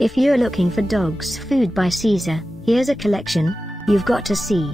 If you're looking for dogs food by Cesar, here's a collection you've got to see.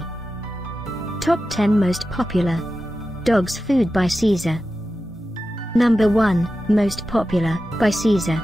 Top 10 Most Popular Dogs Food by Cesar Number 1, Most Popular, by Cesar.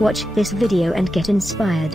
Watch this video and get inspired.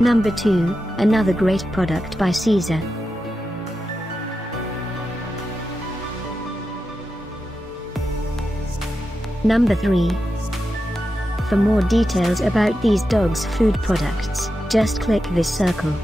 Number 2, another great product by Cesar. Number 3. For more details about these dogs' food products, just click this circle.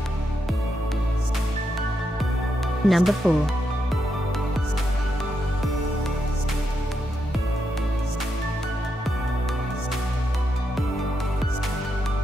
Number 4.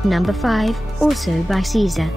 Number 5, also by Cesar.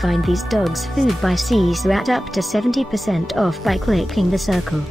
Find these dogs food by Cesar at up to 70% off by clicking the circle.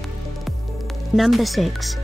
Number 6.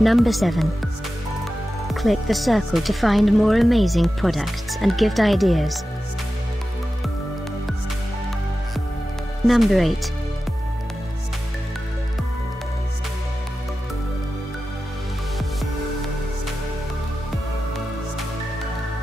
Number 7. Click the circle to find more amazing products and gift ideas. Number 8.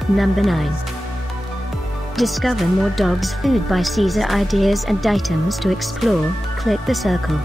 Number 9. Discover more dogs food by Cesar ideas and items to explore, click the circle.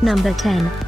Number 10.